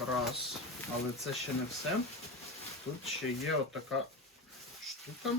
раз. Але це ще не все. Тут ще є отака штука.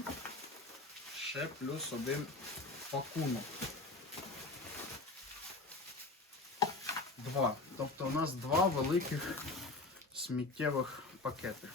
Ще плюс один пакунок. Два. Тобто у нас два великих сміттєвих пакети.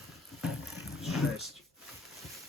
Шесть.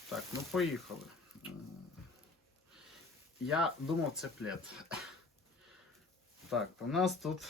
Так, ну поїхали. Я думав, це плед. Так, у нас тут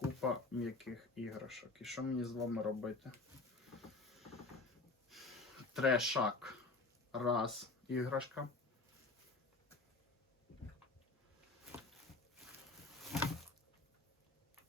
купа м'яких іграшок. І що мені з вами робити? Трешак. Раз іграшка.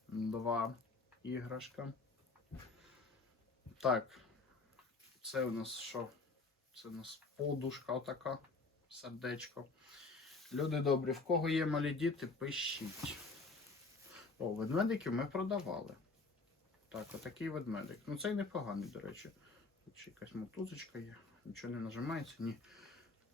Два іграшка. Так. Це у нас що? Це у нас подушка отака. Сердечко. Люди добрі, в кого є малі діти, пишіть. О, ведмедиків ми продавали. Так, отакий ведмедик. Ну цей непоганий, до речі. Тут ще якась мотузочка є. Нічого не нажимається, ні.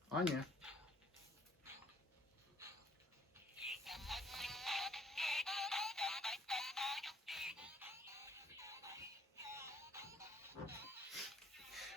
А, ні.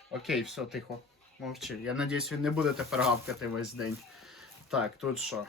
Окей, все, тихо. Мовчи. Я надіюсь, він не буде тепер гавкати весь день. Так, тут що?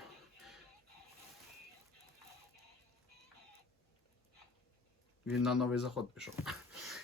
Він на новий заход пішов.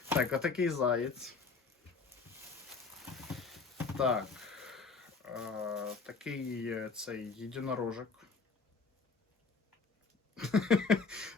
Так, отакий заєць. Так. Е, такий цей єдинорожок.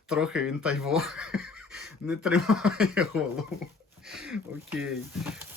Трохи він тайво. Не тримає голову. Окей.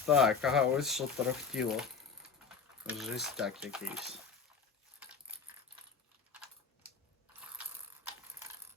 Так, ага, ось що торохтіло. Жестяк якийсь.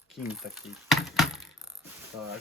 Кінь такий. Так.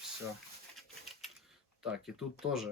Все. Так, і тут теж.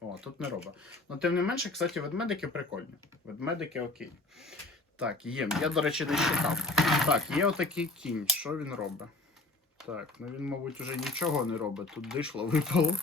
О, тут не робить. Ну, тим не менше, кстати, ведмедики прикольні. Ведмедики окей. Так, є. Я, до речі, не читав. Так, є отакий кінь. Що він робить? Так, ну він, мабуть, уже нічого не робить. Тут дишло випало.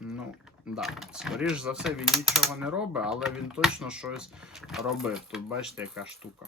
Ну, да. Скоріш за все, він нічого не робить, але він точно щось робив. Тут бачите, яка штука.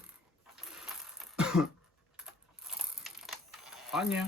А ні.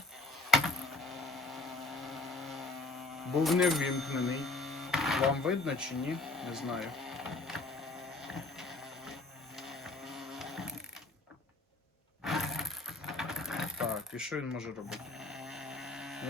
Був не ввімкнений. Вам видно чи ні? Не знаю. Так, і що він може робити?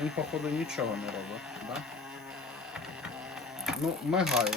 Він, походу, нічого не робить, да? Ну, мигає.